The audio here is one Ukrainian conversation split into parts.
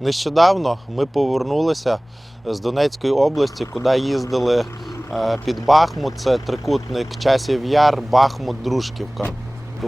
Нещодавно ми повернулися з Донецької області, куди їздили е, під Бахмут. Це трикутник часів Яр, Бахмут, Дружківка.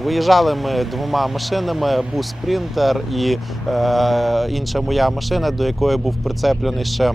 Виїжджали ми двома машинами: бус Спринтер і е, інша моя машина, до якої був прицеплений ще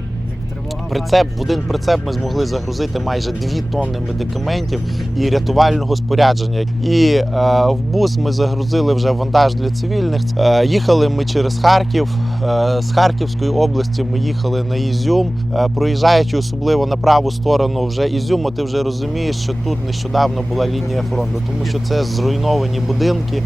прицеп. В один прицеп ми змогли загрузити майже 2 тонни медикаментів і рятувального спорядження. І е, в бус ми загрузили вже вантаж для цивільних. Е, їхали ми через Харків. Е, з Харківської області ми їхали на Ізюм. Е, проїжджаючи особливо на праву сторону вже Ізюму, ти вже розумієш, що тут нещодавно була лінія фронту, тому що це зруйновані будинки.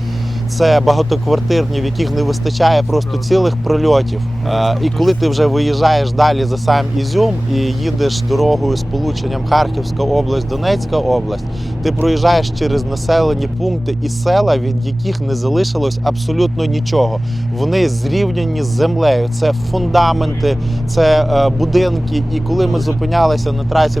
Це багатоквартирні, в яких не вистачає просто цілих прольотів. Е, І коли ти вже виїжджаєш далі за сам Ізюм і їдеш дорогою з полученням Харківська область, Донецька область, ти проїжджаєш через населені пункти і села, від яких не залишилось абсолютно нічого. Вони зрівняні з землею. Це фундаменти, це е, будинки. І коли ми зупинялися на трасі,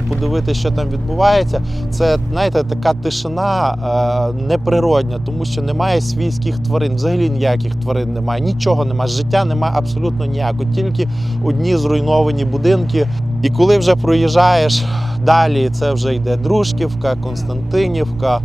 подивитися, що там відбувається, це знаєте, така тишина е, неприродня, тому що немає свійських тварин, взагалі ніяких тварин немає, нічого немає, життя немає абсолютно ніякого, тільки одні зруйновані будинки. І коли вже проїжджаєш далі, це вже йде Дружківка, Константинівка.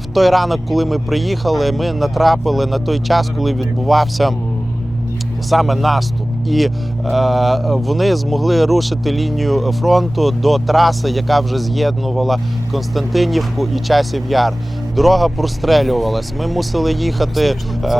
В той ранок, коли ми приїхали, ми натрапили на той час, коли відбувався саме наступ. І е, вони змогли рушити лінію фронту до траси, яка вже з'єднувала Константинівку і Часів Яр. Дорога прострелювалась. Ми мусили їхати е, е,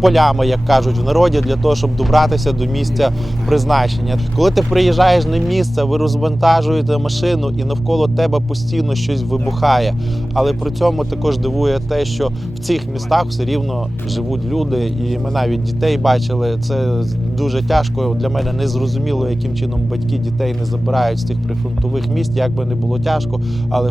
полями, як кажуть в народі, для того, щоб добратися до місця призначення. Коли ти приїжджаєш на місце, ви розвантажуєте машину, і навколо тебе постійно щось вибухає. Але при цьому також дивує те, що в цих містах все рівно живуть люди, і ми навіть дітей бачили. Це дуже тяжко. Для мене не зрозуміло, яким чином батьки дітей не забирають з тих прифронтових міст, як би не було тяжко, але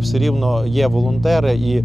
все рівно є волонтери, і е,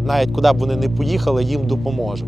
навіть куди б вони не поїхали, їм допоможе.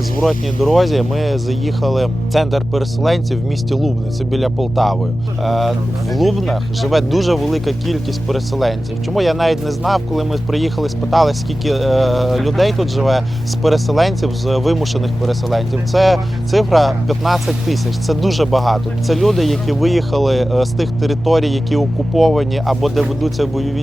Зворотній дорозі ми заїхали в центр переселенців в місті Лубни, це біля Полтави. Е, В Лубнах живе дуже велика кількість переселенців. Чому я навіть не знав, коли ми приїхали, спитали, скільки е, людей тут живе з переселенців, з вимушених переселенців. Це цифра 15 тисяч. Це дуже багато. Це люди, які виїхали е, з тих територій, які окуповані або де ведуться бойові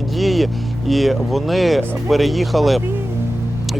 дії, і вони переїхали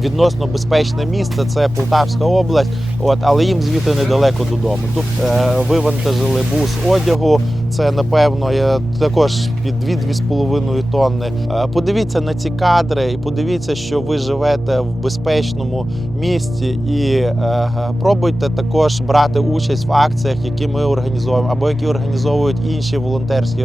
відносно безпечне місце, це Полтавська область, от, але їм звідти недалеко додому. Тут е, вивантажили бус одягу. Це напевно також під 2-2,5 тонни. Е, подивіться на ці кадри і подивіться, що ви живете в безпечному місті, і е, пробуйте також брати участь в акціях, які ми організовуємо, або які організовують інші волонтерські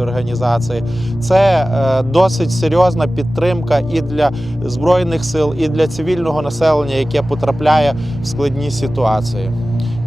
організації. Це е, досить серйозна підтримка і для збройних сил, і для цивільного населення, яке потрапляє в складні ситуації.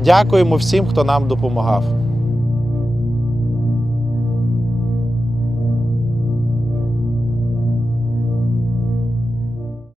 Дякуємо всім, хто нам допомагав.